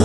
I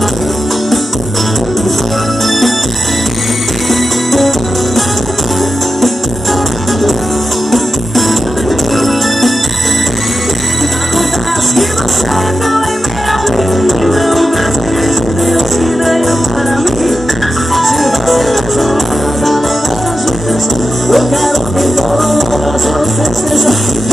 was asking myself, now I'm here with you.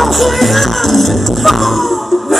让岁月放慢，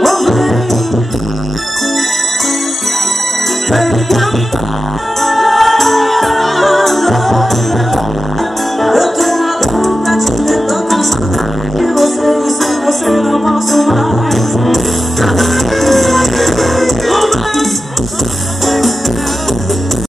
我们飞扬。